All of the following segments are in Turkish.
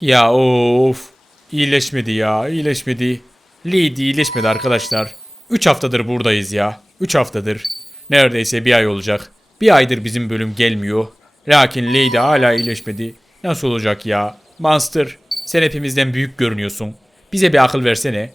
Ya of. İyileşmedi ya iyileşmedi. Lady iyileşmedi arkadaşlar. 3 haftadır buradayız ya. 3 haftadır. Neredeyse bir ay olacak. Bir aydır bizim bölüm gelmiyor. Lakin Lady hala iyileşmedi. Nasıl olacak ya? Monster sen hepimizden büyük görünüyorsun. Bize bir akıl versene.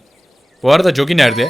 Bu arada Jogi nerede?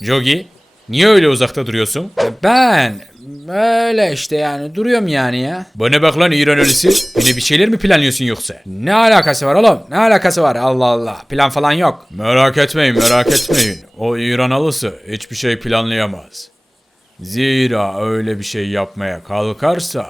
Jogi niye öyle uzakta duruyorsun? Ben öyle işte yani duruyorum yani ya. Bana bak lan İran ölüsü. Yine bir şeyler mi planlıyorsun yoksa? Ne alakası var oğlum? Ne alakası var? Allah Allah. Plan falan yok. Merak etmeyin merak etmeyin. O İran alısı hiçbir şey planlayamaz. Zira öyle bir şey yapmaya kalkarsa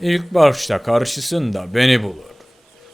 ilk başta karşısında beni bulur.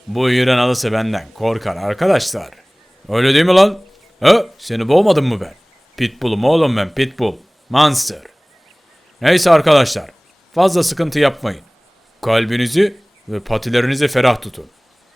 Bu İran alısı benden korkar arkadaşlar. Öyle değil mi lan? He? Seni boğmadım mı ben? Pitbull'um oğlum ben Pitbull. Monster. Neyse arkadaşlar. Fazla sıkıntı yapmayın. Kalbinizi ve patilerinizi ferah tutun.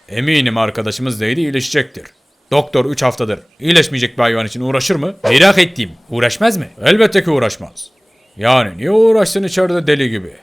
Eminim arkadaşımız Lady iyileşecektir. Doktor 3 haftadır iyileşmeyecek bir hayvan için uğraşır mı? Merak ettiğim uğraşmaz mı? Elbette ki uğraşmaz. Yani niye uğraşsın içeride deli gibi?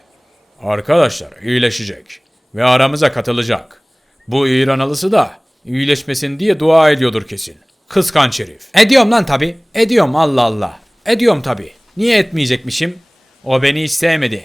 Arkadaşlar iyileşecek ve aramıza katılacak. Bu İranalısı da iyileşmesin diye dua ediyordur kesin. Kıskanç herif. Ediyorum lan tabi. Ediyorum Allah Allah. Ediyorum tabi. Niye etmeyecekmişim? O beni hiç sevmedi.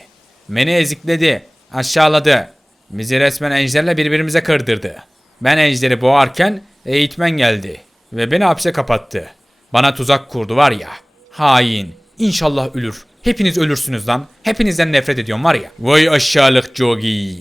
Beni ezikledi, aşağıladı. Bizi resmen ejderle birbirimize kırdırdı. Ben ejderi boğarken eğitmen geldi ve beni hapse kapattı. Bana tuzak kurdu var ya. Hain. İnşallah ölür. Hepiniz ölürsünüz lan. Hepinizden nefret ediyorum var ya. Vay aşağılık Jogi.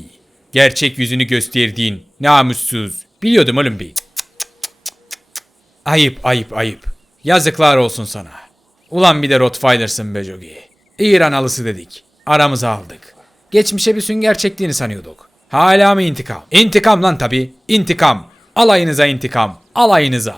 Gerçek yüzünü gösterdiğin namussuz. Biliyordum oğlum bir. Ayıp ayıp ayıp. Yazıklar olsun sana. Ulan bir de Rottweiler'sın be Jogi. İran alısı dedik. Aramıza aldık. Geçmişe bir sünger çektiğini sanıyorduk. Hala mı intikam? İntikam lan tabi. İntikam. Alayınıza intikam. Alayınıza.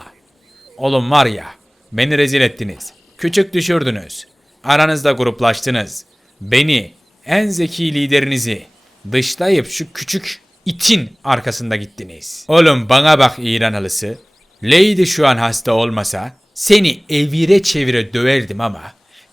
Oğlum var ya. Beni rezil ettiniz. Küçük düşürdünüz. Aranızda gruplaştınız. Beni, en zeki liderinizi dışlayıp şu küçük itin arkasında gittiniz. Oğlum bana bak İran alısı. Lady şu an hasta olmasa seni evire çevire döverdim ama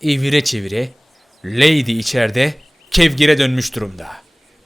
evire çevire Lady içeride kevgire dönmüş durumda.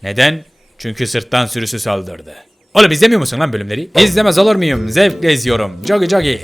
Neden? Çünkü sırttan sürüsü saldırdı. Oğlum izlemiyor musun lan bölümleri? İzlemez olur muyum? Zevkle izliyorum. Jogi Jogi.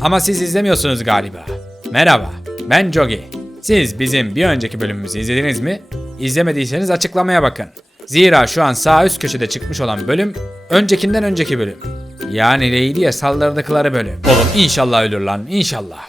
Ama siz izlemiyorsunuz galiba. Merhaba, ben Jogi. Siz bizim bir önceki bölümümüzü izlediniz mi? İzlemediyseniz açıklamaya bakın. Zira şu an sağ üst köşede çıkmış olan bölüm öncekinden önceki bölüm. Yani Lady'ye saldırdıkları bölüm. Oğlum inşallah ölür lan inşallah.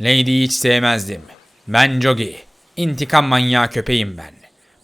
Lady'yi hiç sevmezdim. Ben Jogi. İntikam manyağı köpeğim ben.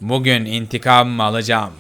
Bugün intikamımı alacağım.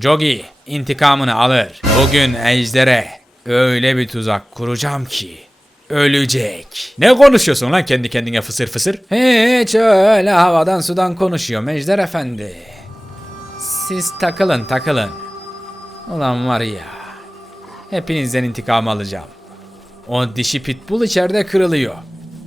Jogi intikamını alır. Bugün Ejder'e öyle bir tuzak kuracağım ki ölecek. Ne konuşuyorsun lan kendi kendine fısır fısır? Hiç öyle havadan sudan konuşuyor Mejder Efendi. Siz takılın takılın. Ulan var ya. Hepinizden intikam alacağım. O dişi pitbull içeride kırılıyor.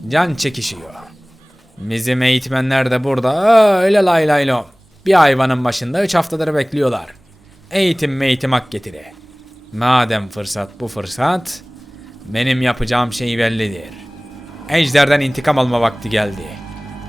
Can çekişiyor. Bizim eğitmenler de burada öyle lay lay lom. Bir hayvanın başında 3 haftadır bekliyorlar. Eğitim eğitim hak getire. Madem fırsat bu fırsat, benim yapacağım şey bellidir. Ejder'den intikam alma vakti geldi.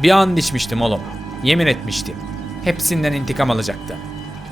Bir an içmiştim oğlum. Yemin etmiştim. Hepsinden intikam alacaktım.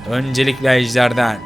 Öncelikle Ejder'den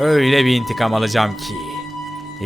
öyle bir intikam alacağım ki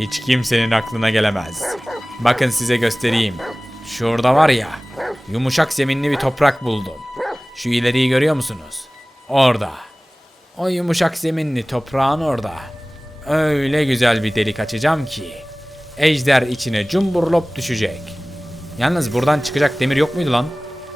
hiç kimsenin aklına gelemez. Bakın size göstereyim. Şurada var ya yumuşak zeminli bir toprak buldum. Şu ileriyi görüyor musunuz? Orada. O yumuşak zeminli toprağın orada. Öyle güzel bir delik açacağım ki ejder içine cumburlop düşecek. Yalnız buradan çıkacak demir yok muydu lan?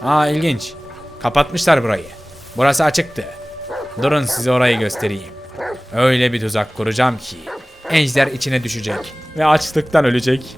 Aa ilginç. Kapatmışlar burayı. Burası açıktı. Durun size orayı göstereyim. Öyle bir tuzak kuracağım ki ejder içine düşecek ve açlıktan ölecek.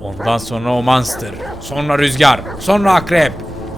Ondan sonra o monster, sonra rüzgar, sonra akrep.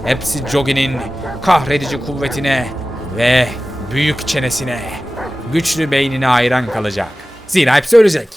Hepsi Jogi'nin kahredici kuvvetine ve büyük çenesine, güçlü beynine hayran kalacak. Zira hepsi ölecek.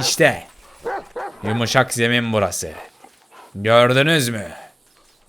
İşte yumuşak zemin burası. Gördünüz mü?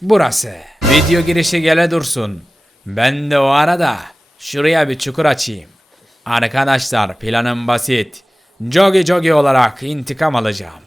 Burası. Video girişi gele dursun. Ben de o arada şuraya bir çukur açayım. Arkadaşlar planım basit. Jogi Jogi olarak intikam alacağım.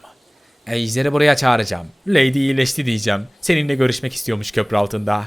Ejder'i buraya çağıracağım. Lady iyileşti diyeceğim. Seninle görüşmek istiyormuş köprü altında.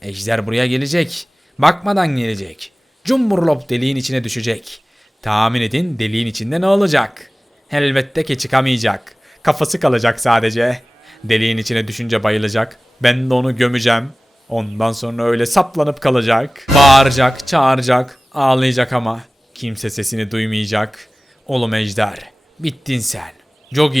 Ejder buraya gelecek. Bakmadan gelecek. Cumburlop deliğin içine düşecek. Tahmin edin deliğin içinde ne olacak? Elbette ki çıkamayacak. Kafası kalacak sadece. Deliğin içine düşünce bayılacak. Ben de onu gömeceğim. Ondan sonra öyle saplanıp kalacak. Bağıracak, çağıracak, ağlayacak ama kimse sesini duymayacak. Oğlum Ejder, bittin sen. Jogi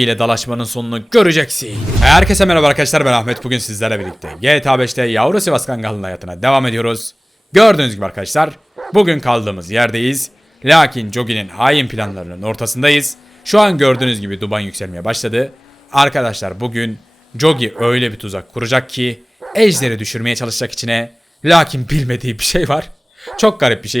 ile dalaşmanın sonunu göreceksin. Herkese merhaba arkadaşlar ben Ahmet. Bugün sizlerle birlikte GTA 5'te Yavru Sivas Kangalı'nın hayatına devam ediyoruz. Gördüğünüz gibi arkadaşlar bugün kaldığımız yerdeyiz. Lakin Jogi'nin hain planlarının ortasındayız. Şu an gördüğünüz gibi duman yükselmeye başladı. Arkadaşlar bugün Jogi öyle bir tuzak kuracak ki Ejder'i düşürmeye çalışacak içine. Lakin bilmediği bir şey var. Çok garip bir şey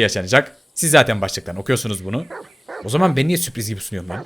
yaşanacak. Siz zaten başlıktan okuyorsunuz bunu. O zaman ben niye sürpriz gibi sunuyorum lan?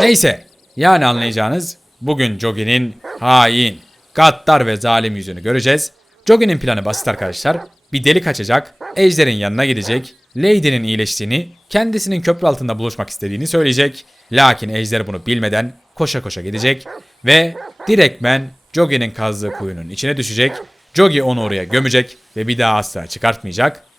Neyse. Yani anlayacağınız bugün Jogi'nin hain, gaddar ve zalim yüzünü göreceğiz. Jogi'nin planı basit arkadaşlar. Bir delik açacak, Ejder'in yanına gidecek, Lady'nin iyileştiğini, kendisinin köprü altında buluşmak istediğini söyleyecek. Lakin Ejder bunu bilmeden koşa koşa gidecek ve direktmen Jogi'nin kazdığı kuyunun içine düşecek. Jogi onu oraya gömecek ve bir daha asla çıkartmayacak.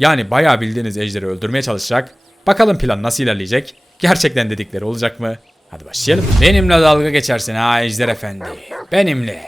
Yani bayağı bildiğiniz Ejder'i öldürmeye çalışacak. Bakalım plan nasıl ilerleyecek? Gerçekten dedikleri olacak mı? Hadi başlayalım. Benimle dalga geçersin ha Ejder Efendi. Benimle.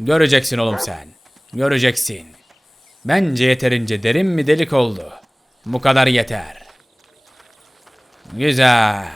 Göreceksin oğlum sen. Göreceksin. Bence yeterince derin bir delik oldu. Bu kadar yeter. Güzel.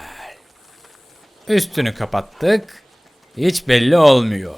Üstünü kapattık. Hiç belli olmuyor.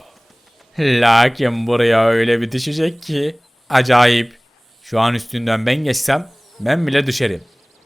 Lakin buraya öyle bir düşecek ki. Acayip. Şu an üstünden ben geçsem ben bile düşerim.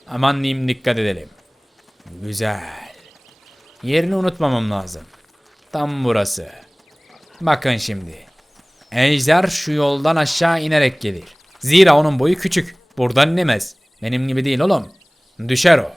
Aman diyeyim dikkat edelim. Güzel. Yerini unutmamam lazım. Tam burası. Bakın şimdi. Ejder şu yoldan aşağı inerek gelir. Zira onun boyu küçük. Buradan inemez. Benim gibi değil oğlum. Düşer o.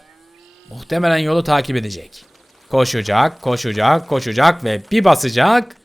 Muhtemelen yolu takip edecek. Koşacak, koşacak, koşacak ve bir basacak.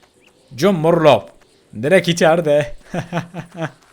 Cumhurlop. Direkt içeride.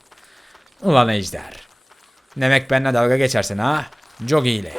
Ulan Ejder. Demek benimle dalga geçersin ha? Jogi ile.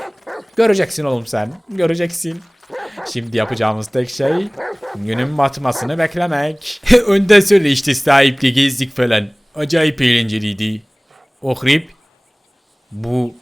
Göreceksin oğlum sen. Göreceksin. Şimdi yapacağımız tek şey günün batmasını beklemek. Önden söyle işte sahiple gezdik falan. Acayip eğlenceliydi. Ohrip. Bu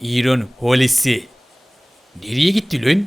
İran holisi. Nereye gitti lan?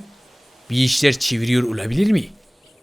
Bir işler çeviriyor olabilir mi?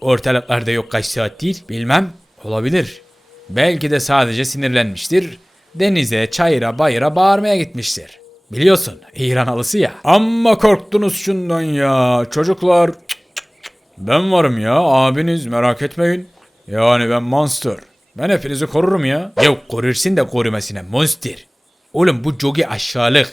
Ortalıklarda yok kaç saattir bilmem. Olabilir. Belki de sadece sinirlenmiştir. Denize, çayıra, bayıra bağırmaya gitmiştir. Biliyorsun İran halısı ya. Amma korktunuz şundan ya. Çocuklar. Cık, cık, cık. Ben varım ya abiniz merak etmeyin. Yani ben monster. Ben hepinizi korurum ya. Ya korursun da korumasına monster. Oğlum bu Jogi aşağılık.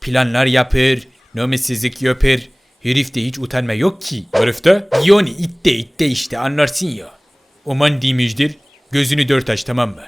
Planlar yapır. Nomesizlik yapır. Herifte hiç utanma yok ki. Herifte? Yani itte itte işte anlarsın ya. Aman demiştir. Gözünü dört aç tamam mı?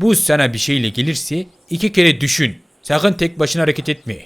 Bu sana bir şeyle gelirse iki kere düşün. Sakın tek başına hareket etme.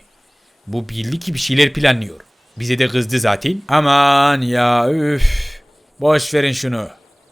Bu belli ki bir şeyler planlıyor. Bize de kızdı zaten. Aman ya üf. Boş verin şunu.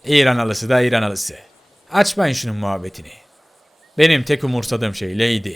İran halısı da İran halısı. Açmayın şunun muhabbetini. Benim tek umursadığım şey Lady.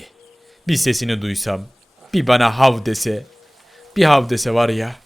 Bir sesini duysam, bir bana hav dese, bir hav dese var ya.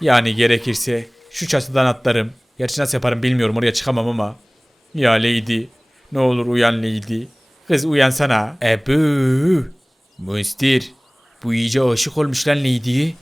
Yani gerekirse şu çatıdan atlarım. Gerçi nasıl yaparım bilmiyorum oraya çıkamam ama. Ya Lady, ne olur uyan Lady. Kız uyansana. Ebu. Monster. Bu iyice aşık olmuş lan Lady'ye.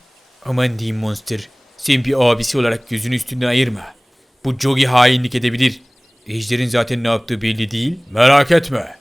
Aman diyeyim Monster. Sen bir abisi olarak gözünü üstünden ayırma. Bu Jogi hainlik edebilir. Ejder'in zaten ne yaptığı belli değil. Merak etme.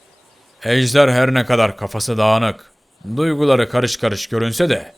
Ejder her ne kadar kafası dağınık, duyguları karış karış görünse de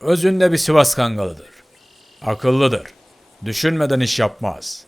özünde bir Sivas Kangalıdır. Akıllıdır. Düşünmeden iş yapmaz.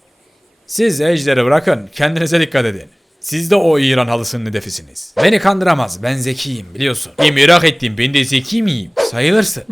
Siz Ejder'i bırakın, kendinize dikkat edin. Siz de o İran halısının hedefisiniz. Beni kandıramaz, ben zekiyim biliyorsun. İyi merak ettim, ben de zeki miyim? Sayılırsın.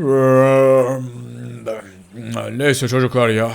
Neyse çocuklar ya.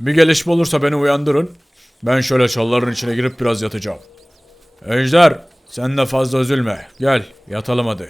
Bir gelişme olursa beni uyandırın. Ben şöyle çalların içine girip biraz yatacağım. Ejder, sen de fazla üzülme. Gel, yatalım hadi.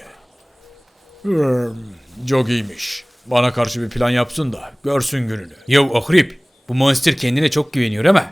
Çok iyiymiş. Bana karşı bir plan yapsın da görsün gününü. Ya Akrip, bu monster kendine çok güveniyor ama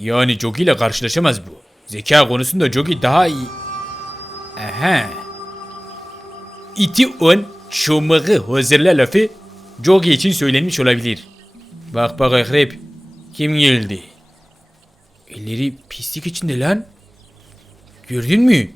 yani Jogi ile karşılaşamaz bu. Zeka konusunda Jogi daha iyi. Aha. İti on şomağı hazırla lafı Jogi için söylenmiş olabilir. Bak bak Akrip, kim geldi? Elleri pislik içinde lan. Gördün mü?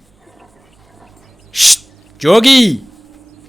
Şşt! Jogi!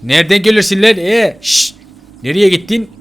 Nereden gelirsin lan? Ee, şşt! Nereye gittin?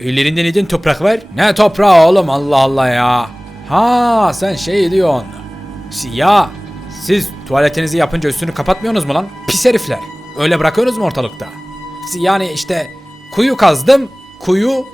Ellerinde neden toprak var? Ne toprağı oğlum Allah Allah ya. Ha sen şey diyorsun. Ya siz tuvaletinizi yapınca üstünü kapatmıyorsunuz mu lan? Pis herifler. Öyle bırakıyorsunuz mu ortalıkta? Yani işte kuyu kazdım. Kuyu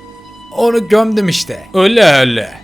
onu gömdüm işte. Öyle öyle.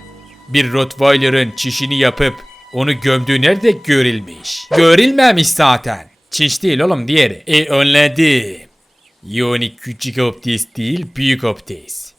Bir Rottweiler'ın çişini yapıp onu gömdüğü nerede görülmüş? Görülmemiş zaten. Çiş değil oğlum diğeri. E anladım. Yani küçük abdest değil büyük abdest.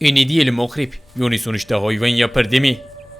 E ne diyelim okrip? Yani sonuçta hayvan yapar değil mi?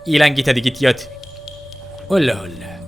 İlan git hadi git yat. Allah Allah.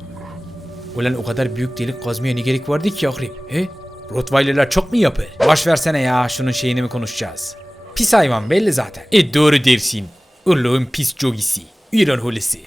Ulan o kadar büyük delik kazmaya ne gerek vardı ki akrip? He? Rottweiler'lar çok mu yapar? Boş versene ya şunun şeyini mi konuşacağız? Pis hayvan belli zaten. E doğru dersin. Allah'ın pis jogisi. İran holisi.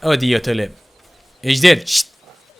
Hadi yatalım. Ejder şşt.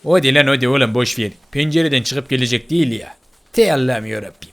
Hadi lan hadi oğlum boş ver. Pencereden çıkıp gelecek değil ya. Te Allah'ım yarabbim.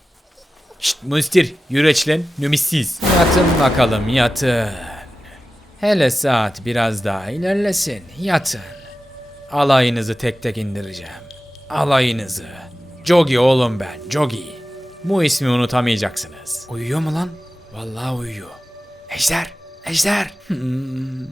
Şşt Mustir yürü aç lan nümissiz. Yatın bakalım yatın. Hele saat biraz daha ilerlesin yatın. Alayınızı tek tek indireceğim. Alayınızı. Jogi oğlum ben Jogi. Bu ismi unutamayacaksınız. Uyuyor mu lan? Vallahi uyuyor. Ejder! Ejder! Hmm,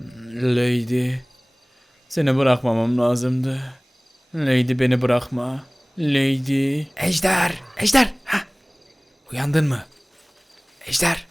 Lady. Seni bırakmamam lazımdı. Lady beni bırakma. Lady. Ejder! Ejder! Ha! Uyandın mı? Ejder!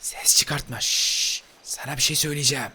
Ses çıkartma. Şşş. Sana bir şey söyleyeceğim.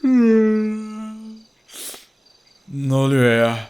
Ne oluyor ya?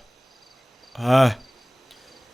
Ha?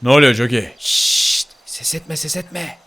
Ne oluyor Jogi? Şşt! Ses etme ses etme.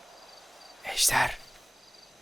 Ejder.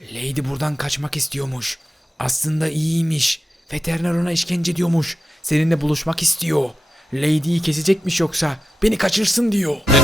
Lady buradan kaçmak istiyormuş. Aslında iyiymiş. Veteriner ona işkence diyormuş. Seninle buluşmak istiyor. Lady'yi kesecekmiş yoksa. Beni kaçırsın diyor. Ne,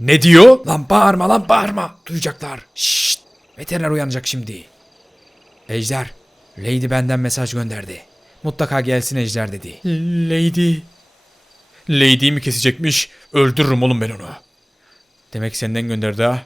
ne diyor? Lan bağırma lan bağırma. Duyacaklar. Şşt. Veteriner uyanacak şimdi. Ejder. Lady benden mesaj gönderdi. Mutlaka gelsin Ejder dedi. Lady. Lady'yi mi kesecekmiş? Öldürürüm oğlum ben onu. Demek senden gönderdi ha?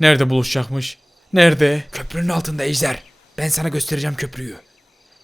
Nerede buluşacakmış? Nerede? Köprünün altında Ejder. Ben sana göstereceğim köprüyü.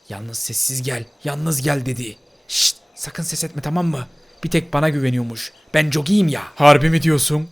Yalnız sessiz gel. Yalnız gel dedi. Şşt sakın ses etme tamam mı? Bir tek bana güveniyormuş. Ben jogiyim ya. Harbi mi diyorsun?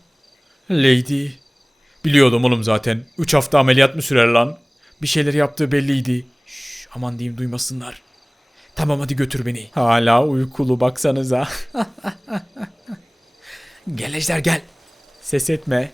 Lady. Biliyordum oğlum zaten. 3 hafta ameliyat mı sürer lan? Bir şeyler yaptığı belliydi. Aman diyeyim duymasınlar. Tamam hadi götür beni. Hala uykulu baksanıza. gel Ejder gel. Ses etme.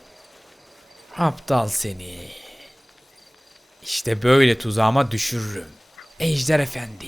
Aptal seni. İşte böyle tuzağıma düşürürüm. Ejder efendi.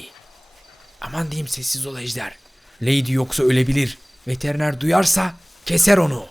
Aman diyeyim sessiz ol Ejder. Lady yoksa ölebilir. Veteriner duyarsa keser onu.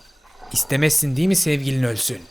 İstemezsin değil mi sevgilin ölsün?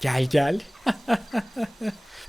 Gel gel.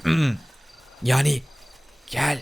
Hmm. Yani gel.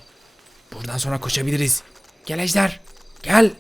Buradan sonra koşabiliriz. Gel Ejder. Gel.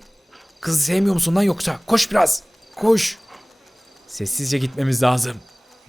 Kızı sevmiyor musun lan yoksa? Koş biraz. Koş. Sessizce gitmemiz lazım.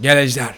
Gel Ejder.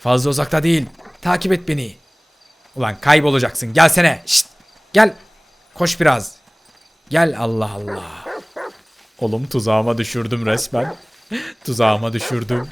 Fazla uzakta değil. Takip et beni. Ulan kaybolacaksın. Gelsene. Şşt. Gel. Koş biraz. Gel Allah Allah. Oğlum tuzağıma düşürdüm resmen. tuzağıma düşürdüm.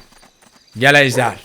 Gel Ejder.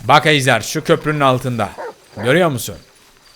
Bak Ejder şu köprünün altında. Görüyor musun?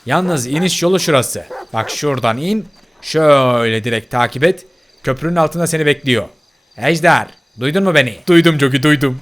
Yalnız iniş yolu şurası. Bak şuradan in. Şöyle direkt takip et. Köprünün altında seni bekliyor. Ejder, duydun mu beni? Duydum Jogi, duydum.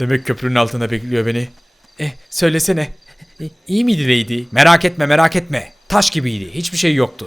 Demek köprünün altında bekliyor beni. Eh, söylesene. İyi miydi Lady? Merak etme, merak etme. Taş gibiydi, hiçbir şey yoktu.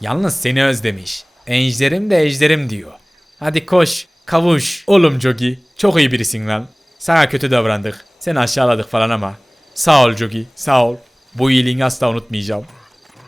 Yalnız seni özlemiş. Ejderim de ejderim diyor. Hadi koş, kavuş. Oğlum Jogi, çok iyi birisin lan. Sana kötü davrandık. Seni aşağıladık falan ama. Sağ ol Jogi, sağ ol. Bu iyiliğini asla unutmayacağım.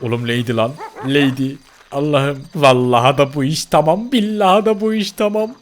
Oğlum Lady lan. Lady. Allah'ım. Vallahi da bu iş tamam. Billahi da bu iş tamam.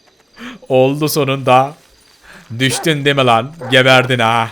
Oldu sonunda. Düştün değil mi lan? Geberdin ha.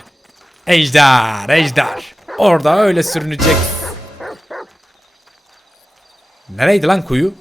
Ejder, ejder. Orada öyle sürünecek. Nereydi lan kuyu?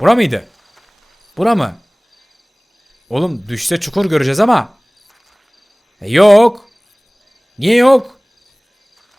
Bura mıydı? Bura mı? Oğlum düşse çukur göreceğiz ama. E, yok. Niye yok?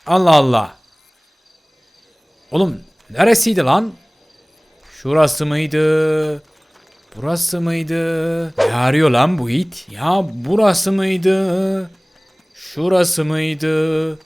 Allah Allah. Oğlum neresiydi lan? Şurası mıydı? Burası mıydı? Ne arıyor lan bu it? Ya burası mıydı? Şurası mıydı?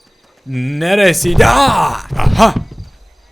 Neresiydi? Aa! Aha!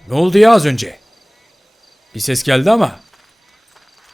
Ne oldu ya az önce? Bir ses geldi ama.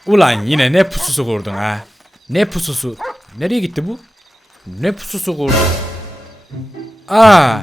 Ulan yine ne pususu kurdun ha? Ne pususu? Nereye gitti bu? Ne pususu kurdun? Aa!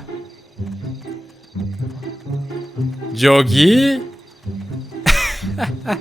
Jogi?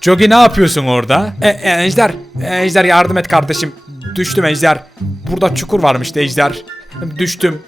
Jogi ne yapıyorsun orada? E, e, Ejder, e, Ejder yardım et kardeşim. Düştüm Ejder. Burada çukur varmış Ejder. Düştüm.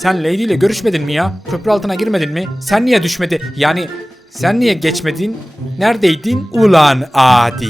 Sen Lady ile görüşmedin mi ya? Köprü altına girmedin mi? Sen niye düşmedi? Yani sen niye geçmedin? Neredeydin? Ulan adi.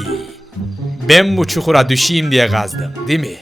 Ben bu çukura düşeyim diye kazdım, değil mi?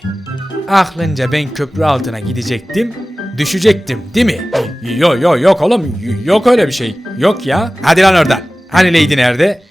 Aklınca ben köprü altına gidecektim, düşecektim, değil mi? Yok yok yok oğlum, yok öyle bir şey. Yok ya. Hadi lan oradan. Hani Lady nerede?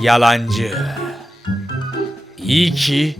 Yalancı. İyi ki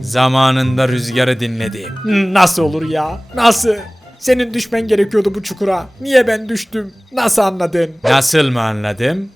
zamanında rüzgarı dinledim. Nasıl olur ya? Nasıl? Senin düşmen gerekiyordu bu çukura. Niye ben düştüm? Nasıl anladın? Nasıl mı anladım?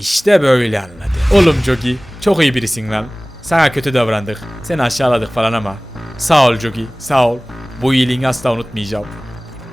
İşte böyle anladım. Oğlum Jogi, çok iyi birisin lan. Sana kötü davrandık. Seni aşağıladık falan ama. Sağ ol Jogi, sağ ol. Bu iyiliğini asla unutmayacağım.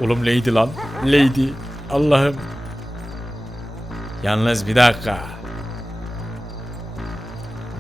Oğlum Lady lan. Lady. Allah'ım. Yalnız bir dakika.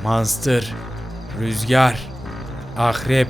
Monster, Rüzgar, Akrep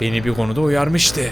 beni bir konuda uyarmıştı.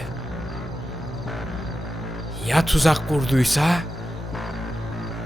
Ya tuzak kurduysa?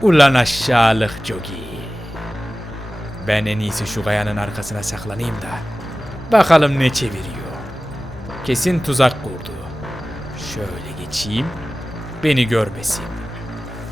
Ulan aşağılık Jogi. Ben en iyisi şu kayanın arkasına saklanayım da. Bakalım ne çeviriyor. Kesin tuzak kurdu. Şöyle geçeyim. Beni görmesin.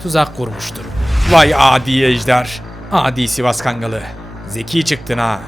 Tuzak kurmuştur. Vay adi ejder. Adi Sivas Kangalı. Zeki çıktın ha.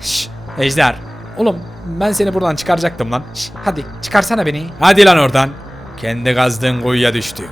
Şş, ejder. Oğlum ben seni buradan çıkaracaktım lan. Şş, hadi çıkarsana beni. Hadi lan oradan. Kendi kazdığın kuyuya düştüm.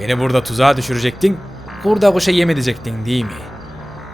Beni burada tuzağa düşürecektin. Kurda kuşa yem edecektin değil mi?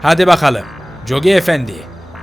Hadi bakalım. Jogi Efendi.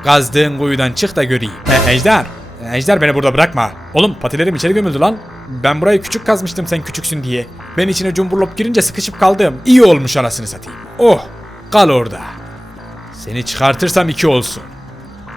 Kazdığın kuyudan çık da göreyim. E, ejder. Ejder beni burada bırakma. Oğlum patilerim içeri gömüldü lan. Ben burayı küçük kazmıştım sen küçüksün diye. Ben içine cumburlop girince sıkışıp kaldım. İyi olmuş anasını satayım. Oh kal orada. Seni çıkartırsam iki olsun.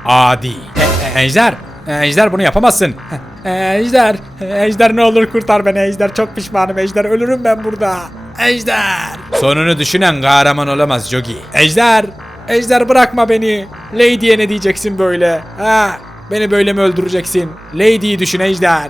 Adi. Ejder. Ejder bunu yapamazsın. Ejder. Ejder ne olur kurtar beni Ejder. Çok pişmanım Ejder. Ölürüm ben burada. Ejder. Sonunu düşünen kahraman olamaz Jogi. Ejder. Ejder bırakma beni. Lady'ye ne diyeceksin böyle? Ha? Beni böyle mi öldüreceksin? Lady'yi düşün Ejder.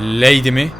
Lady mi?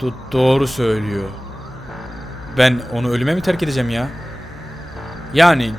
Du- doğru söylüyor. Ben onu ölüme mi terk edeceğim ya? Yani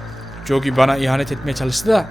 Jogi bana ihanet etmeye çalıştı da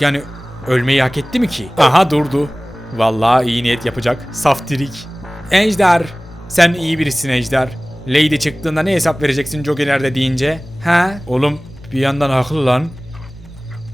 yani ölmeyi hak etti mi ki? Aha durdu. Vallahi iyi niyet yapacak. Saf dirik. Ejder. Sen iyi birisin Ejder. Lady çıktığında ne hesap vereceksin Jogi nerede deyince? Ha? Oğlum bir yandan haklı lan.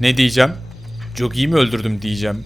Ne diyeceğim? Jogi'yi mi öldürdüm diyeceğim.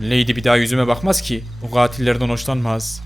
Lady bir daha yüzüme bakmaz ki. O katillerden hoşlanmaz.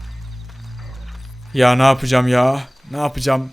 Ya ne yapacağım ya? Ne yapacağım?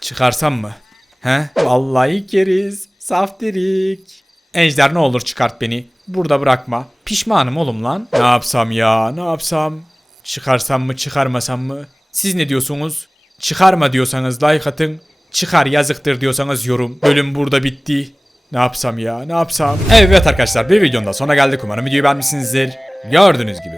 Çıkarsam mı? He? Vallahi keriz. Saf dirik. Ejder ne olur çıkart beni. Burada bırakma. Pişmanım oğlum lan. Ne yapsam ya? Ne yapsam? Çıkarsam mı çıkarmasam mı? Siz ne diyorsunuz? Çıkarma diyorsanız like atın. Çıkar yazıktır diyorsanız yorum. Bölüm burada bitti. Ne yapsam ya? Ne yapsam? Evet arkadaşlar bir videonun da sona geldik. Umarım videoyu beğenmişsinizdir. Gördüğünüz gibi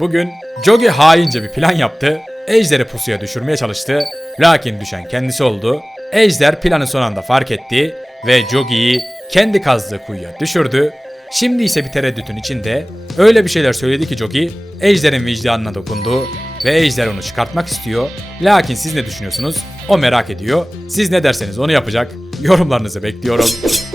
bugün Jogi haince bir plan yaptı. Ejder'i pusuya düşürmeye çalıştı. Lakin düşen kendisi oldu. Ejder planı son anda fark etti ve Jogi'yi kendi kazdığı kuyuya düşürdü. Şimdi ise bir tereddütün içinde öyle bir şeyler söyledi ki Jogi, Ejder'in vicdanına dokundu ve Ejder onu çıkartmak istiyor. Lakin siz ne düşünüyorsunuz? O merak ediyor. Siz ne derseniz onu yapacak. Yorumlarınızı bekliyorum.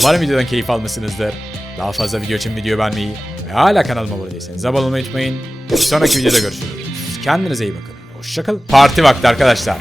Umarım videodan keyif almışsınızdır. Daha fazla video için video beğenmeyi ve hala kanalıma abone değilseniz abone olmayı unutmayın. Bir sonraki videoda görüşürüz. Kendinize iyi bakın. Hoşçakalın. Parti vakti arkadaşlar.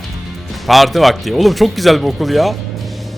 Parti vakti. Oğlum çok güzel bir okul ya.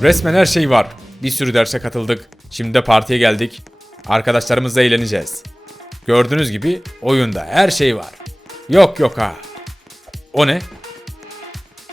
Resmen her şey var. Bir sürü derse katıldık. Şimdi de partiye geldik. Arkadaşlarımızla eğleneceğiz. Gördüğünüz gibi oyunda her şey var. Yok yok ha. O ne?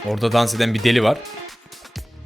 Orada dans eden bir deli var.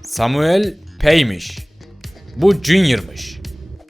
Samuel Pay'miş. Bu Junior'mış.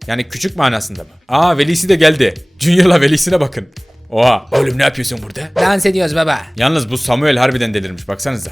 Yani küçük manasında mı? Aa velisi de geldi. Junior'la velisine bakın. Oha. Oğlum ne yapıyorsun burada? Dans ediyoruz baba. Yalnız bu Samuel harbiden delirmiş baksanıza.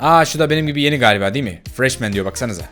Aa şu da benim gibi yeni galiba değil mi? Freshman diyor baksanıza.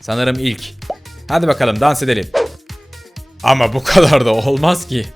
Sanırım ilk. Hadi bakalım dans edelim. Ama bu kadar da olmaz ki.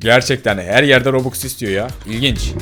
Gerçekten her yerde Robux istiyor ya. İlginç.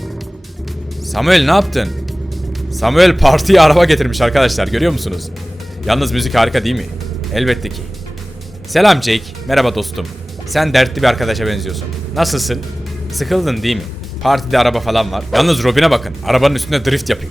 Samuel ne yaptın? Samuel partiye araba getirmiş arkadaşlar görüyor musunuz? Yalnız müzik harika değil mi? Elbette ki. Selam Jake. Merhaba dostum. Sen dertli bir arkadaşa benziyorsun. Nasılsın? Sıkıldın değil mi? Partide araba falan var. Yalnız Robin'e bakın. Arabanın üstünde drift yapıyor.